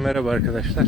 Merhaba arkadaşlar.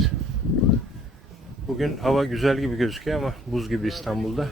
Bugün hava güzel gibi gözüküyor ama buz gibi İstanbul'da.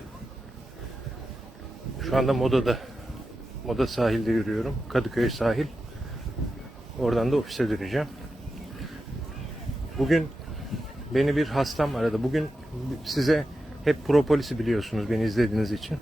Şu anda Moda'da, Moda sahilde yürüyorum. Kadıköy sahil. Oradan da ofise döneceğim. Bugün beni bir hastam aradı. Bugün size hep propolisi biliyorsunuz beni izlediğiniz için.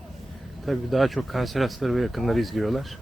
Tabii daha çok kanser hastaları ve yakınları izliyorlar.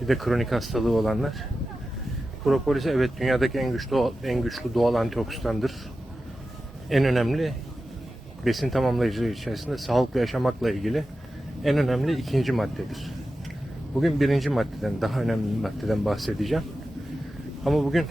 Bir de kronik hastalığı olanlar. Propolis evet dünyadaki en güçlü en güçlü doğal antioksidandır. En önemli besin tamamlayıcıları içerisinde sağlıklı yaşamakla ilgili en önemli ikinci maddedir. Bugün birinci maddeden, daha önemli bir maddeden bahsedeceğim. Ama bugün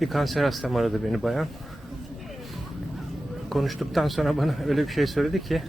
bir kanser hastam aradı beni bayan. Konuştuktan sonra bana öyle bir şey söyledi ki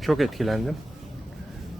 çok etkilendim.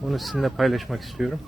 Onu sizinle paylaşmak istiyorum.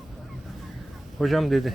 Hocam dedi.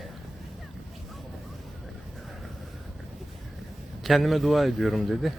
Kendime dua ediyorum dedi.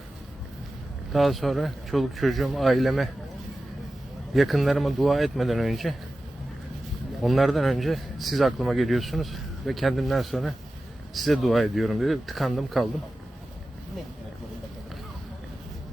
Daha sonra çoluk çocuğum, aileme, yakınlarıma dua etmeden önce onlardan önce siz aklıma geliyorsunuz ve kendimden sonra size dua ediyorum dedi. Tıkandım kaldım.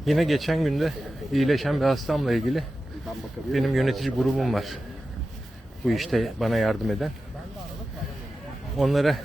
Yine geçen günde iyileşen bir hastamla ilgili benim yönetici grubum var. Bu işte bana yardım eden. Onlara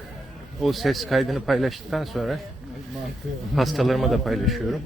o ses kaydını paylaştıktan sonra hastalarıma da paylaşıyorum.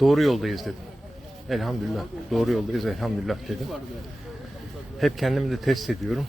Doğru yoldayız dedim. Elhamdülillah. Doğru yoldayız elhamdülillah dedim. Hep kendimi de test ediyorum.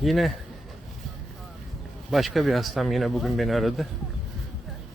Yine başka bir hastam yine bugün beni aradı.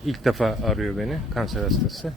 İlk defa arıyor beni kanser hastası.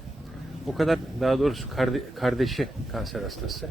O kadar daha doğrusu karde- kardeşi kanser hastası.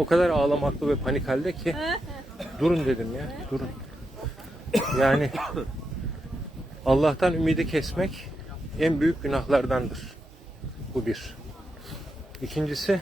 O kadar ağlamaklı ve panik halde ki durun dedim ya durun. Yani Allah'tan ümidi kesmek en büyük günahlardandır. Bu bir. İkincisi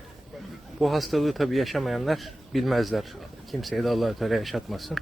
bu hastalığı tabi yaşamayanlar bilmezler. Kimseye de Allah Teala yaşatmasın.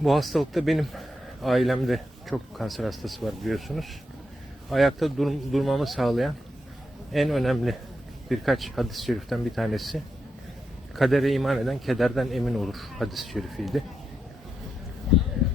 Bu hastalıkta benim ailemde çok kanser hastası var biliyorsunuz. Ayakta dur- durmamı sağlayan en önemli birkaç hadis-i şeriften bir tanesi. Kadere iman eden kederden emin olur hadis-i şerifiydi.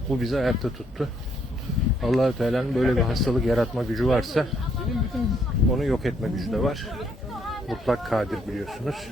Bu bizi ayakta tuttu. Allahü Teala'nın böyle bir hastalık yaratma gücü varsa onu yok etme gücü de var. Mutlak kadir biliyorsunuz.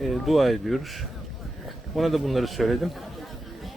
E, dua ediyoruz. Ona da bunları söyledim.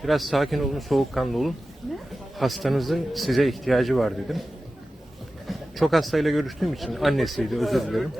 Biraz sakin olun, soğukkanlı olun. Hastanızın size ihtiyacı var dedim. Çok hastayla görüştüğüm için annesiydi özür dilerim.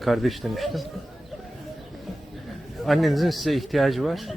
Kardeş demiştim. Annenizin size ihtiyacı var.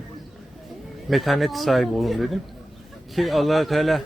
Metanet sahibi olun dedim. Ki allah Teala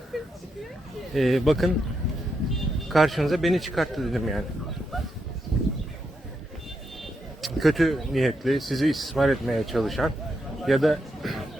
e, bakın karşınıza beni çıkarttı dedim yani. Kötü niyetli, sizi istismar etmeye çalışan ya da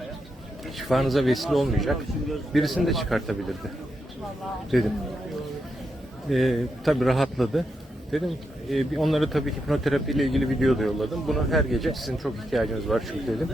şifanıza vesile olmayacak birisini de çıkartabilirdi dedim. E, tabii rahatladı. Dedim e, bir onlara tabii hipnoterapi ile ilgili video da yolladım. Bunu her gece sizin çok ihtiyacınız var çünkü dedim.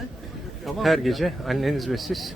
Her gece anneniz ve siz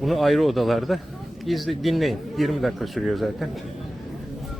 bunu ayrı odalarda izle, dinleyin. 20 dakika sürüyor zaten.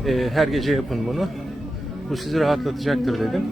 E, her gece yapın bunu. Bu sizi rahatlatacaktır dedim.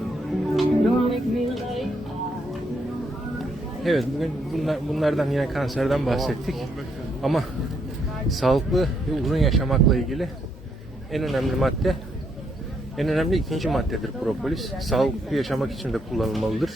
Evet bugün bunlar, bunlardan yine kanserden bahsettik. Ama sağlıklı ve uzun yaşamakla ilgili en önemli madde en önemli ikinci maddedir propolis. Sağlıklı yaşamak için de kullanılmalıdır.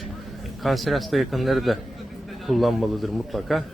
Kanser hasta yakınları da kullanmalıdır mutlaka.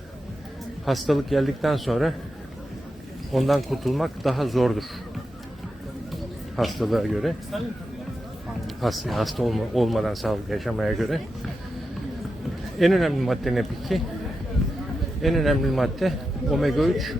Hastalık geldikten sonra ondan kurtulmak daha zordur. Hastalığa göre. Hasta, hasta olma, olmadan sağlıklı yaşamaya göre. En önemli madde ne peki? En önemli madde omega 3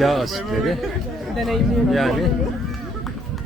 yağ asitleri. Yani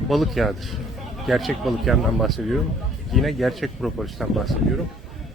balık yağıdır. Gerçek balık yağından bahsediyorum. Yine gerçek propolisten bahsediyorum.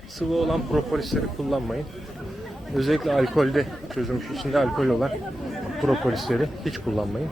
Sıvı olan propolisleri kullanmayın. Özellikle alkolde çözülmüş içinde alkol olan propolisleri hiç kullanmayın.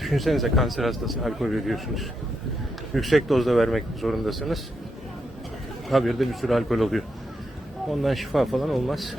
Düşünsenize kanser hastasına alkol veriyorsunuz. Yüksek dozda vermek zorundasınız. Haberde bir sürü alkol oluyor. Ondan şifa falan olmaz.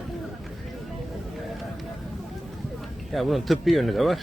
Ya bunun tıbbi yönü de var.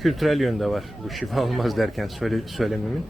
Kültürel yönü de var. Bu şifa olmaz derken söyle, söylememin.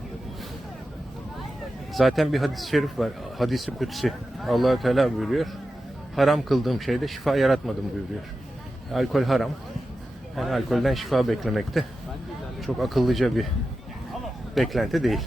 Zaten bir hadis-i şerif var. Hadisi kutsi. Allahü Teala buyuruyor. Haram kıldığım şeyde şifa yaratmadım buyuruyor. Alkol haram. Yani alkolden şifa beklemekte çok akıllıca bir beklenti değil.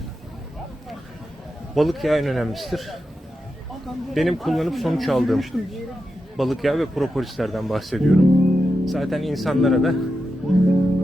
Balık yağı en önemlisidir. Benim kullanıp sonuç aldığım balık yağı ve propolislerden bahsediyorum. Zaten insanlara da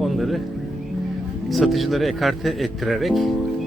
onları satıcıları ekarte ettirerek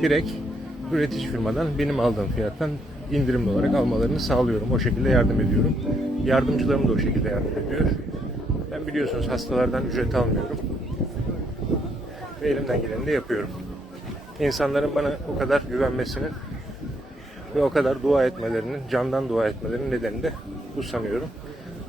direkt üretici firmadan benim aldığım fiyattan indirimli olarak almalarını sağlıyorum. O şekilde yardım ediyorum. Yardımcılarım da o şekilde yardım ediyor. Ben biliyorsunuz hastalardan ücret almıyorum. Ve elimden geleni de yapıyorum. İnsanların bana o kadar güvenmesinin ve o kadar dua etmelerinin, candan dua etmelerinin nedeni de bu sanıyorum.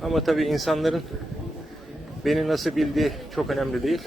Ama tabii insanların beni nasıl bildiği çok önemli değil.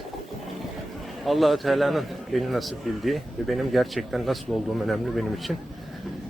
allah Teala'nın beni nasıl bildiği ve benim gerçekten nasıl olduğum önemli benim için.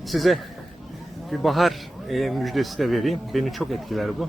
Size bir bahar e, müjdesi de vereyim. Beni çok etkiler bu.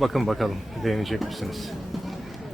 Bakın bakalım beğenecek misiniz?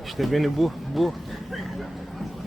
İşte beni bu bu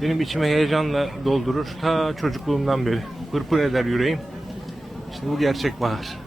benim içime heyecanla doldurur. Ta çocukluğumdan beri pırpır eder yüreğim. İşte bu gerçek bahar.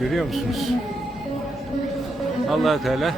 Görüyor musunuz? Allah Teala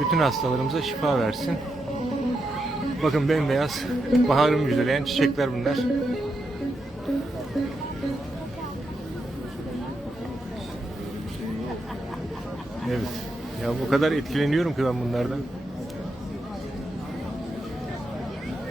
bütün hastalarımıza şifa versin. Bakın bembeyaz baharı müjdeleyen çiçekler bunlar. Evet. Ya bu kadar etkileniyorum ki ben bunlardan.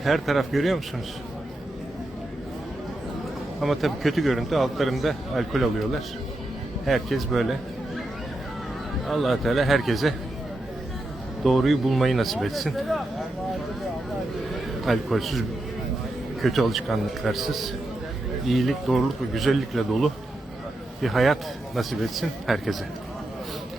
Her taraf görüyor musunuz? Ama tabii kötü görüntü altlarında alkol alıyorlar. Herkes böyle. Allah Teala herkese doğruyu bulmayı nasip etsin. Alkolsüz, kötü alışkanlıklarsız, iyilik, doğruluk ve güzellikle dolu bir hayat nasip etsin herkese.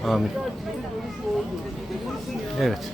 Amin. Evet.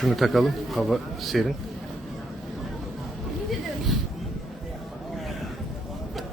Şunu takalım. Hava serin.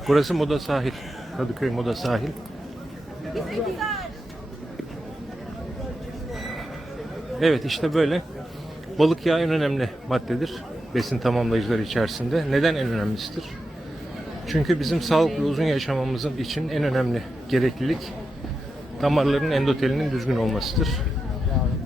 Burası Moda Sahil. Kadıköy Moda Sahil. Evet işte böyle. Balık yağı en önemli maddedir. Besin tamamlayıcıları içerisinde. Neden en önemlisidir? Çünkü bizim sağlıklı uzun yaşamamızın için en önemli gereklilik damarların endotelinin düzgün olmasıdır.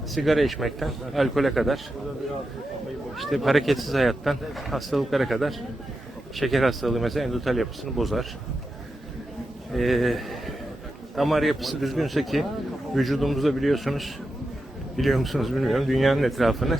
Sigara içmekten alkole kadar, işte hareketsiz hayattan hastalıklara kadar şeker hastalığı mesela endotel yapısını bozar. Ee, damar yapısı düzgünse ki vücudumuzda biliyorsunuz, biliyor musunuz bilmiyorum dünyanın etrafını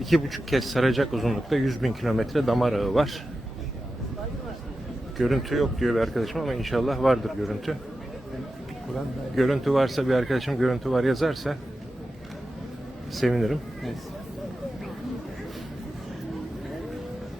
iki buçuk kez saracak uzunlukta 100 bin kilometre damar ağı var. Görüntü yok diyor bir arkadaşım ama inşallah vardır görüntü. Görüntü varsa bir arkadaşım görüntü var yazarsa sevinirim.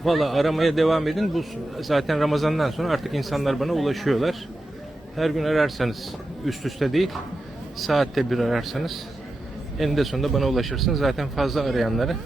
Valla aramaya devam edin. Bu zaten Ramazan'dan sonra artık insanlar bana ulaşıyorlar. Her gün ararsanız üst üste değil, saatte bir ararsanız eninde sonunda bana ulaşırsınız. Zaten fazla arayanları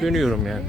dönüyorum yani.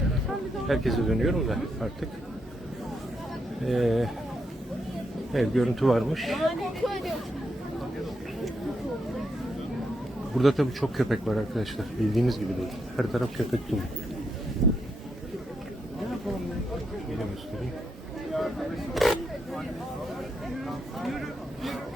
Herkese dönüyorum da artık. Ee, evet görüntü varmış. Burada tabii çok köpek var arkadaşlar. Bildiğiniz gibi değil. Her taraf köpek dolu. Şöyle göstereyim.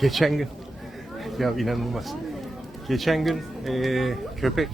Geçen gün ya inanılmaz. Geçen gün eee, köpek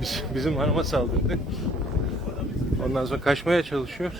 biz- bizim hanıma saldırdı. Ondan sonra kaçmaya çalışıyor.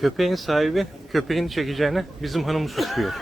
Köpeğin sahibi köpeğini çekeceğine bizim hanımı suçluyor.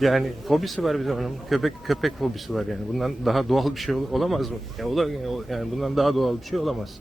Yani fobisi var bizim hanımın. Köpek köpek fobisi var yani. Bundan daha doğal bir şey ol- olamaz mı? Ya ola- yani bundan daha doğal bir şey olamaz.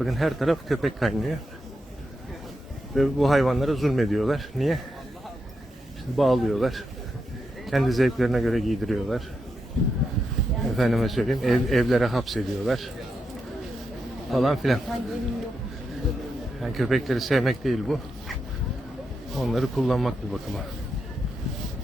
Bakın her taraf köpek kaynıyor. Ve bu hayvanlara zulmediyorlar. Niye? Bağlıyorlar. Kendi zevklerine göre giydiriyorlar. Efendime söyleyeyim ev, evlere hapsediyorlar. Falan filan. Yani köpekleri sevmek değil bu. Onları kullanmak bir bakıma.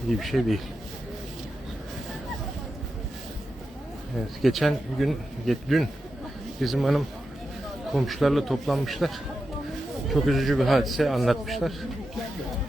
İyi bir şey değil. Evet, geçen gün, dün bizim hanım komşularla toplanmışlar. Çok üzücü bir hadise anlatmışlar.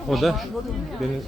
O da benim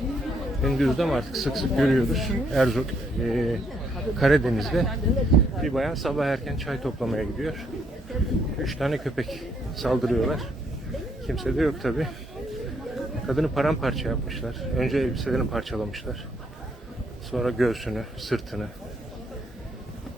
benim düzdem artık sık sık görüyoruz. Erzuruk, e, Karadeniz'de bir bayan sabah erken çay toplamaya gidiyor. Üç tane köpek saldırıyorlar. Kimse de yok tabi. Kadını paramparça yapmışlar. Önce elbiselerini parçalamışlar. Sonra göğsünü, sırtını.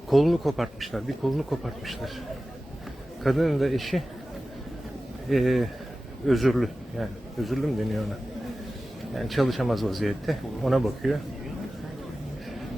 Kolunu kopartmışlar. Bir kolunu kopartmışlar. Kadının da eşi eee, özürlü. Yani özürlü mü deniyor ona? Yani çalışamaz vaziyette. Ona bakıyor.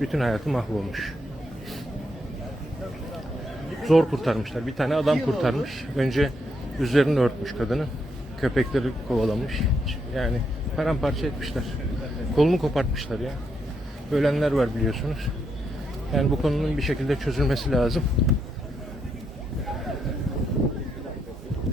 Bütün hayatı mahvolmuş. Zor kurtarmışlar. Bir tane adam kurtarmış. Önce üzerini örtmüş kadının. Köpekleri kovalamış. Yani paramparça etmişler. Kolunu kopartmışlar ya. Ölenler var biliyorsunuz. Yani bu konunun bir şekilde çözülmesi lazım.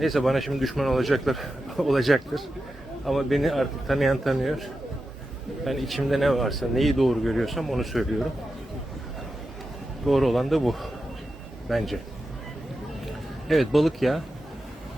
Neyse bana şimdi düşman olacaklar olacaktır. Ama beni artık tanıyan tanıyor. Ben içimde ne varsa, neyi doğru görüyorsam onu söylüyorum. Doğru olan da bu. Bence. Evet balık yağı.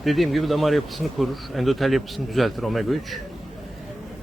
Dediğim gibi damar yapısını korur. Endotel yapısını düzeltir omega 3.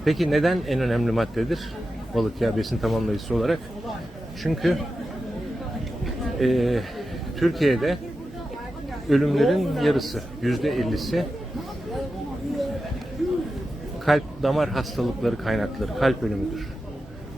Peki neden en önemli maddedir? Balık yağı besin tamamlayıcısı olarak. Çünkü eee, Türkiye'de ölümlerin yarısı, yüzde ellisi kalp damar hastalıkları kaynakları, kalp ölümüdür.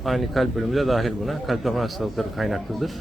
Ani kalp ölümü de dahil buna. Kalp damar hastalıkları kaynaklıdır.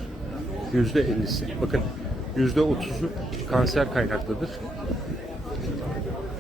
Yüzde ellisi. Bakın yüzde otuzu kanser kaynaklıdır.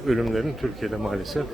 Ölümlerin Türkiye'de maalesef.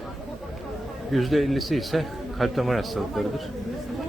Yüzde ellisi ise kalp damar hastalıklarıdır.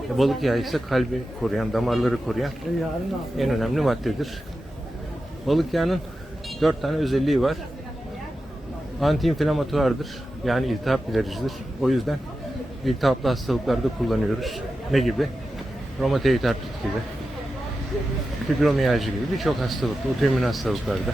E, balık yağı ise kalbi koruyan, damarları koruyan en önemli maddedir. Balık yağının dört tane özelliği var. Antiinflamatuardır. Yani iltihap gidericidir. O yüzden iltihaplı hastalıklarda kullanıyoruz. Ne gibi? Romatoid artrit gibi. Fibromiyalji gibi birçok hastalıkta, otoimmün hastalıklarda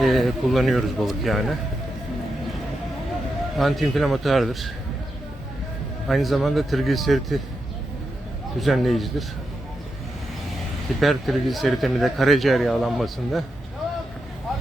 eee, kullanıyoruz balık yağını. Antiinflamatuardır. Aynı zamanda trigliseriti düzenleyicidir. Hipertrigliseritemi karaciğer yağlanmasında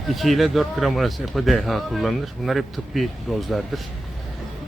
2 ile 4 gram arası EPA-DH kullanılır. Bunlar hep tıbbi dozlardır.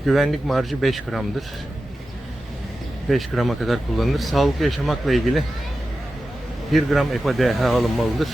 Güvenlik marjı 5 gramdır. 5 grama kadar kullanılır. Sağlıklı yaşamakla ilgili 1 gram EPA-DH alınmalıdır.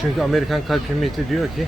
Çünkü Amerikan Kalp Cemiyeti diyor ki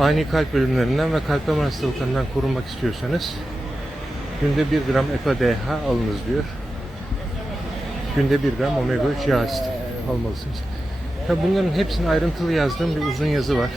ani kalp ölümlerinden ve kalp damar hastalıklarından korunmak istiyorsanız günde 1 gram EPA-DH alınız diyor. Günde 1 gram omega 3 yağ almalısınız. Tabi bunların hepsini ayrıntılı yazdığım bir uzun yazı var.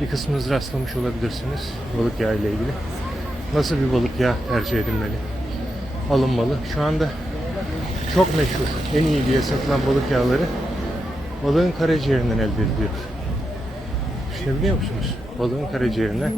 Bir kısmınız rastlamış olabilirsiniz balık yağı ile ilgili. Nasıl bir balık yağı tercih edilmeli? Alınmalı. Şu anda çok meşhur, en iyi diye satılan balık yağları balığın karaciğerinden elde ediliyor. İşte biliyor musunuz? Balığın karaciğerinden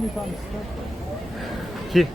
ki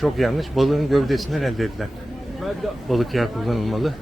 çok yanlış balığın gövdesinden elde edilen balık yağı kullanılmalı.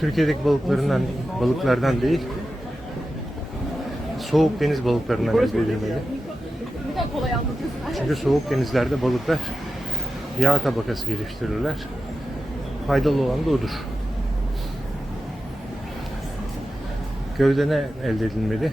Türkiye'deki balıklarından balıklardan değil soğuk deniz balıklarından elde edilmeli. Çünkü soğuk denizlerde balıklar yağ tabakası geliştirirler. Faydalı olan da odur. Gövdene elde edilmeli.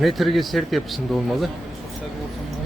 Ne trigliserit yapısında olmalı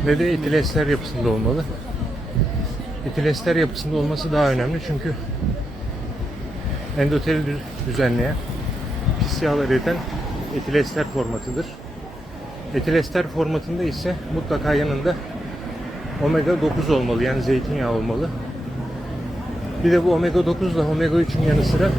ne de etilester yapısında olmalı. Filester yapısında olması daha önemli çünkü endoteli düzenleyen pis yağlar eden etilester formatıdır. Etilester formatında ise mutlaka yanında omega 9 olmalı yani zeytinyağı olmalı. Bir de bu omega 9 ile omega 3'ün yanı sıra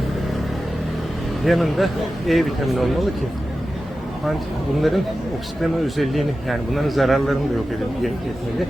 yanında E vitamini olmalı ki bunların oksitleme özelliğini yani bunların zararlarını da yok edilmeli.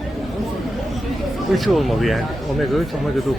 3'ü olmalı yani. Omega 3, omega 9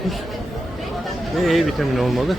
ve E vitamini olmalı.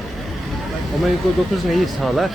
Omega 9 neyi sağlar?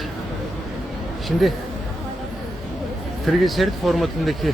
Şimdi trigliserit formatındaki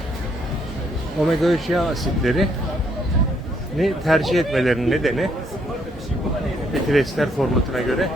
omega 3 yağ asitleri ne tercih etmelerinin nedeni etilester formatına göre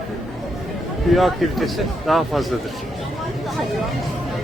yağ aktivitesi daha fazladır.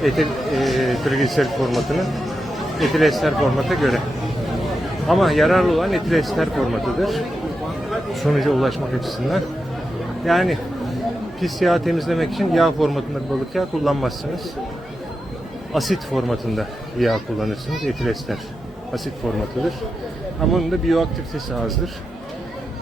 Etil, e, trigliserit formatının etilester formata göre. Ama yararlı olan etilester formatıdır. Sonuca ulaşmak açısından. Yani pis yağ temizlemek için yağ formatında bir balık yağı kullanmazsınız. Asit formatında yağ kullanırsınız. Etilester asit formatıdır. Ama onun da biyoaktivitesi azdır.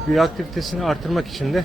Biyoaktivitesini artırmak için de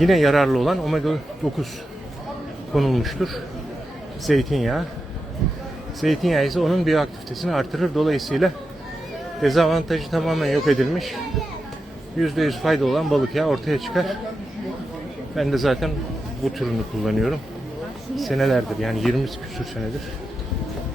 yine yararlı olan omega 9 konulmuştur. Zeytinyağı. Zeytinyağı ise onun biyoaktivitesini artırır. Dolayısıyla dezavantajı tamamen yok edilmiş. %100 fayda olan balık yağı ortaya çıkar. Ben de zaten bu türünü kullanıyorum. Senelerdir yani 20 küsür senedir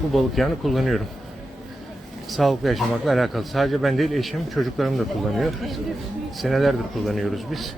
bu balık yağını kullanıyorum. Sağlıklı yaşamakla alakalı. Sadece ben değil eşim, çocuklarım da kullanıyor. Senelerdir kullanıyoruz biz.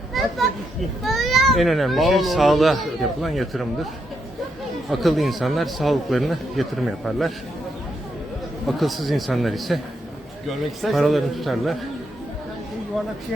En önemli şey sağlığa yapılan yatırımdır. Akıllı insanlar sağlıklarına yatırım yaparlar. Akılsız insanlar ise Görmek istersen. paralarını tutarlar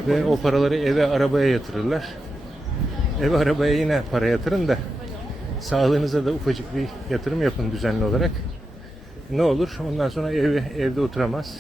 ve o paraları eve arabaya yatırırlar. Eve arabaya yine para yatırın da sağlığınıza da ufacık bir yatırım yapın düzenli olarak. Ne olur? Ondan sonra evi, evde oturamaz.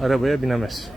Arabaya binemez.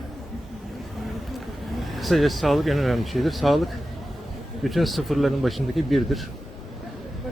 Kısacası sağlık en önemli şeydir. Sağlık bütün sıfırların başındaki birdir.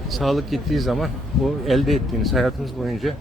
Sağlık gittiği zaman o elde ettiğiniz hayatınız boyunca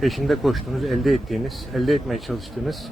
peşinde koştuğunuz, elde ettiğiniz, elde etmeye çalıştığınız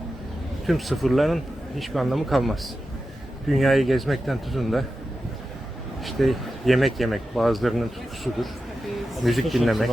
tüm sıfırların hiçbir anlamı kalmaz. Dünyayı gezmekten tutun da işte yemek yemek bazılarının tutkusudur. Müzik dinlemek,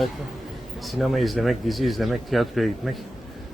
sinema izlemek, dizi izlemek, tiyatroya gitmek,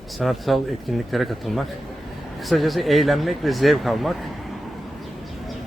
sanatsal etkinliklere katılmak, kısacası eğlenmek ve zevk almak,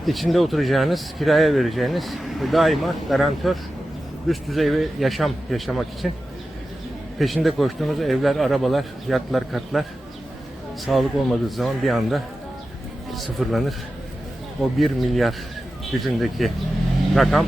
içinde oturacağınız, kiraya vereceğiniz ve daima garantör üst düzey bir yaşam yaşamak için peşinde koştuğunuz evler, arabalar, yatlar, katlar sağlık olmadığı zaman bir anda sıfırlanır. O 1 milyar gücündeki rakam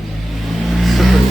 sıfır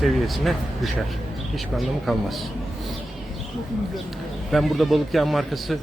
seviyesine düşer. Hiçbir anlamı kalmaz. Ben burada balık yağı markası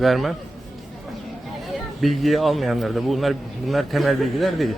vermem. Bilgiyi almayanlara da bunlar bunlar temel bilgiler değil.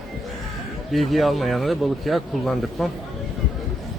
Bilgiyi almayanlara da balık yağı kullandırmam.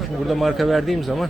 Şimdi burada marka verdiğim zaman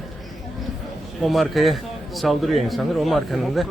o markaya saldırıyor insanlar. O markanın da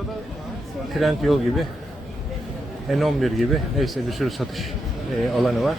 Trendyol gibi N11 gibi neyse bir sürü satış e, alanı var.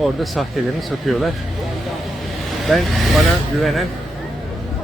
Orada sahtelerini satıyorlar. Ben bana güvenen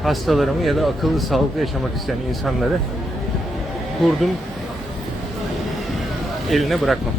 hastalarımı ya da akıllı sağlıklı yaşamak isteyen insanları kurdum eline bırakmam.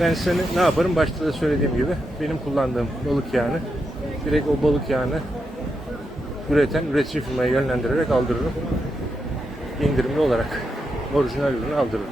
Ben seni ne yaparım? Başta da söylediğim gibi benim kullandığım balık yağını direkt o balık yağını üreten üretici firmaya yönlendirerek aldırırım. İndirimli olarak orijinal ürünü aldırırım.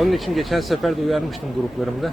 Onun için geçen sefer de uyarmıştım gruplarımda.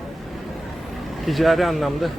Ticari anlamda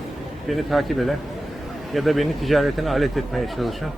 beni takip eden ya da beni ticaretine alet etmeye çalışan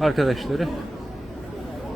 arkadaşları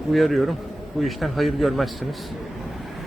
uyarıyorum. Bu işten hayır görmezsiniz.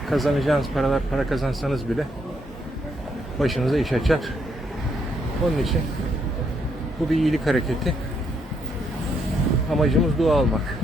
Kazanacağınız paralar para kazansanız bile başınıza iş açar. Onun için bu bir iyilik hareketi. Amacımız dua almak.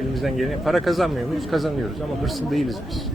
Elimizden geleni para kazanmıyor muyuz? Kazanıyoruz ama hırslı değiliz biz.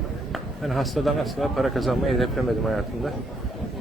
Ben hastadan asla para kazanmayı hedeflemedim hayatımda.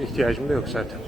İhtiyacım da yok zaten.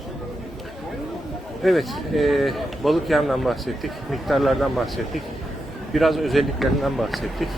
Evet, e, balık yağından bahsettik, miktarlardan bahsettik, biraz özelliklerinden bahsettik.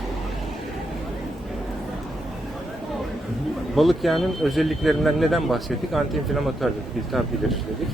Balık yağının özelliklerinden neden bahsettik? Antiinflamatuar dedik, iltihap giderici dedik.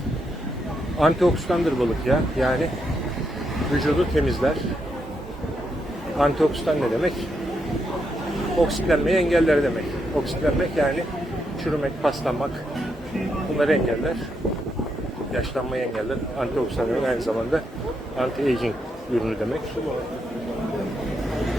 Antioksidandır balık yağı, yani vücudu temizler. Antioksidan ne demek? Oksitlenmeyi engeller demek. Oksitlenmek yani çürümek, paslanmak bunları engeller. Yaşlanmayı engeller. Antioksidanların aynı zamanda anti-aging ürünü demek.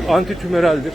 Antitümöraldir.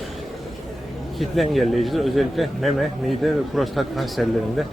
Kitle engelleyicidir. Özellikle meme, mide ve prostat kanserlerinde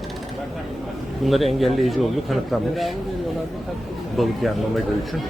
bunları engelleyici olduğu kanıtlanmış. Balık yağının omega 3'ün.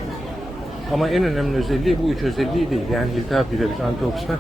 Ama en önemli özelliği bu üç özelliği değil. Yani iltihap giderici, antioksidan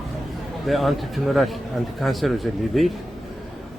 ve antitümöral, antikanser özelliği değil.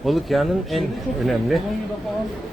Balık yağının en önemli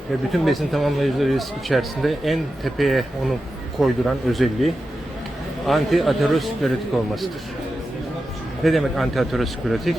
ve bütün besin tamamlayıcıları içerisinde en tepeye onu koyduran özelliği anti aterosklerotik olmasıdır. Ne demek anti aterosklerotik?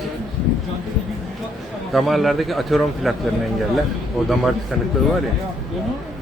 Damarlardaki aterom plaklarını engeller. O damar tıkanıklığı var ya.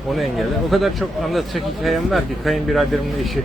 Onu engeller. O kadar çok anlatacak hikayem var ki kayınbiraderimin eşi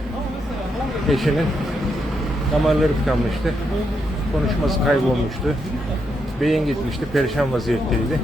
eşinin damarları tıkanmıştı. Konuşması kaybolmuştu. Beyin gitmişti. Perişan vaziyetteydi.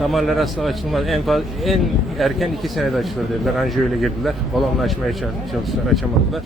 Damarlar asla açılmaz. En fazla, en erken iki senede açılır dediler. Anjiyo ile girdiler. Balonla açmaya çalıştılar. Açamadılar.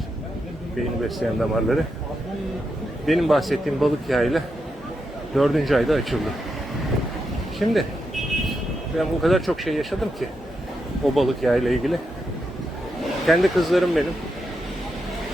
Beyni besleyen damarları. Benim bahsettiğim balık yağıyla dördüncü ayda açıldı. Şimdi ben o kadar çok şey yaşadım ki o balık yağıyla ilgili. Kendi kızlarım benim.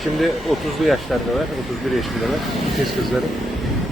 Şimdi 30'lu yaşlardalar, 31 yaşındalar. İkiz kızlarım.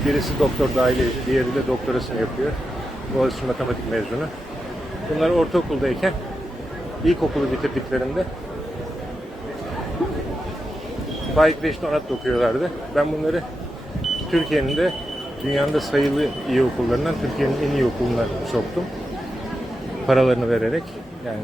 Birisi doktor dahiliyeci, diğeri de doktorasını yapıyor. Boğaziçi Matematik mezunu. Bunlar ortaokuldayken ilkokulu bitirdiklerinde Faik Beş Donat okuyorlardı. Ben bunları Türkiye'nin de dünyanın da sayılı iyi okullarından Türkiye'nin en iyi okuluna soktum. Paralarını vererek yani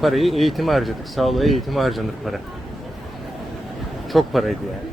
parayı eğitime harcadık. Sağlığa eğitime harcanır para. Çok paraydı yani.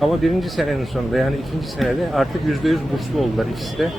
Ama birinci senenin sonunda yani ikinci senede artık yüzde yüz burslu oldular ikisi de.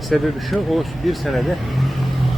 Sebebi şu, o bir senede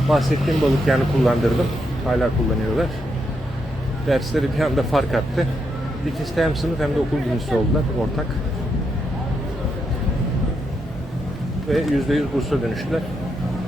bahsettiğim balık yani kullandırdım. Hala kullanıyorlar. Dersleri bir anda fark attı. İkisi de hem sınıf hem de okul birincisi oldular ortak. Ve yüzde yüz bursa dönüştüler.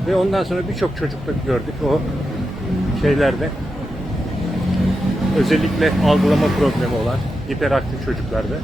Ve ondan sonra birçok çocukta gördük o şeylerde. Özellikle algılama problemi olan hiperaktif çocuklarda.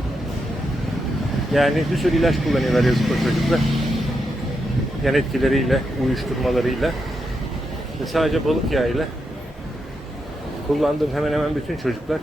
Yani bir sürü ilaç kullanıyorlar yazık o çocuklar. Yan etkileriyle, uyuşturmalarıyla ve sadece balık yağıyla kullandığım hemen hemen bütün çocuklar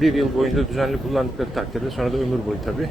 bir yıl boyunca düzenli kullandıkları takdirde sonra da ömür boyu tabi.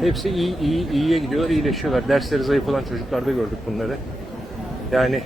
Hepsi iyi, iyi, iyiye gidiyorlar, iyileşiyorlar. Dersleri zayıf olan çocuklarda gördük bunları. Yani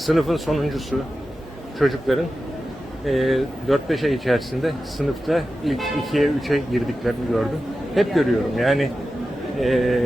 sınıfın sonuncusu çocukların e, 4-5 ay içerisinde sınıfta ilk 2'ye 3'e girdiklerini gördüm. Hep görüyorum yani e,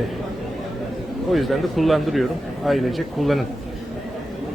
o yüzden de kullandırıyorum. Ailece kullanın.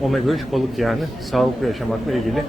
Omega 3 balık yağını sağlıklı yaşamakla ilgili.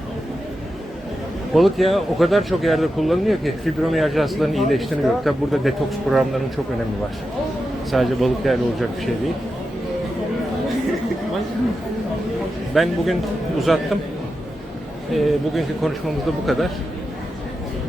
Balık yağı o kadar çok yerde kullanılıyor ki fibromiyalji hastalarını iyileştiriyor. Tabi burada detoks programlarının çok önemi var. Sadece balık yağıyla olacak bir şey değil. Ben bugün uzattım. Ee, bugünkü konuşmamız da bu kadar.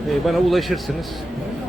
Ee, bana ulaşırsınız.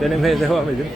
Denemeye devam edin.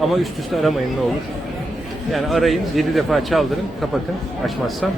Ama üst üste aramayın ne olur. Yani arayın, 7 defa çaldırın, kapatın açmazsam.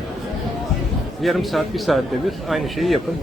Yarım saat, bir saatte bir aynı şeyi yapın.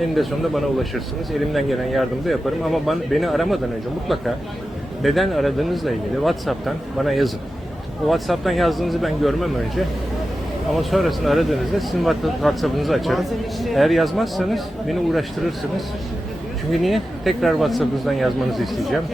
Eninde sonunda bana ulaşırsınız. Elimden gelen yardımı da yaparım. Ama bana, beni aramadan önce mutlaka neden aradığınızla ilgili WhatsApp'tan bana yazın. O WhatsApp'tan yazdığınızı ben görmem önce. Ama sonrasında aradığınızda sizin Whats- WhatsApp'ınızı açarım. Eğer yazmazsanız beni uğraştırırsınız. Çünkü niye? Tekrar WhatsApp'ınızdan yazmanızı isteyeceğim.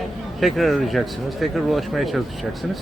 Tekrar arayacaksınız. Tekrar ulaşmaya çalışacaksınız.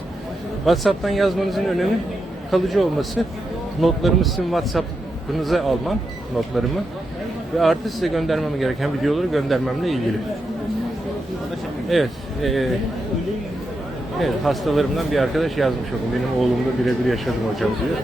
WhatsApp'tan yazmanızın önemi kalıcı olması. Notlarımı sizin WhatsApp'ınıza almam, notlarımı. Ve artı size göndermem gereken videoları göndermemle ilgili. Evet. eee Evet, hastalarımdan bir arkadaş yazmış oldum. Benim oğlumda birebir yaşadım hocam diyor.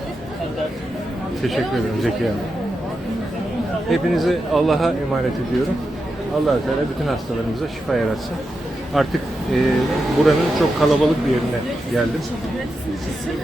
Teşekkür ederim Zeki Hanım. Hepinizi Allah'a emanet ediyorum. allah Teala bütün hastalarımıza şifa yaratsın. Artık e, buranın çok kalabalık bir yerine geldim.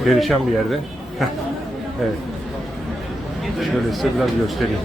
Perişan bir yerde. evet. Şöyle size biraz göstereyim.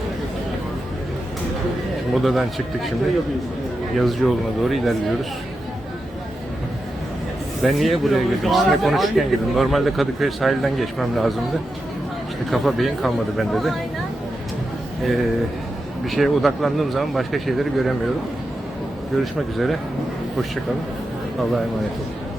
Şimdi odadan çıktık şimdi. Yazıcıoğlu'na doğru ilerliyoruz. Ben niye buraya girdim? Sizinle konuşurken girdim. Normalde Kadıköy sahilden geçmem lazımdı. Kafa beyin kalmadı bende de. Ee, bir şeye odaklandığım zaman başka şeyleri göremiyorum. Görüşmek üzere. Hoşçakalın. Allah'a emanet olun.